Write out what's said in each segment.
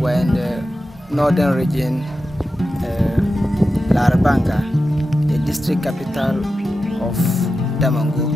We're in the northern region, uh, Larabanga, the district capital of Damongo,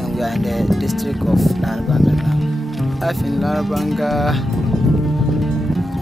and we are in the district of Larabanga now. Life in Larabanga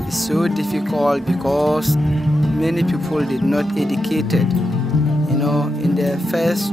is so difficult because many people did not educated. You know, in the first,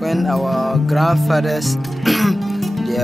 when our grandfathers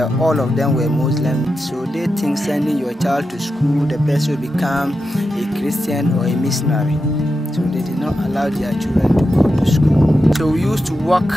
all of them were Muslim, so they think sending your child to school, the person will become a Christian or a missionary. So they did not allow their children to go to school. So we used to walk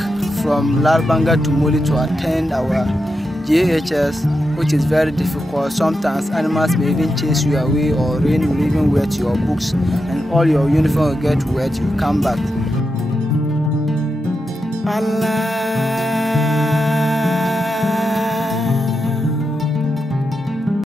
from Larabanga to Moli to attend our JHS, which is very difficult. Sometimes animals may even chase you away or rain will even wet your books and all your uniform will get wet, you come back. Allah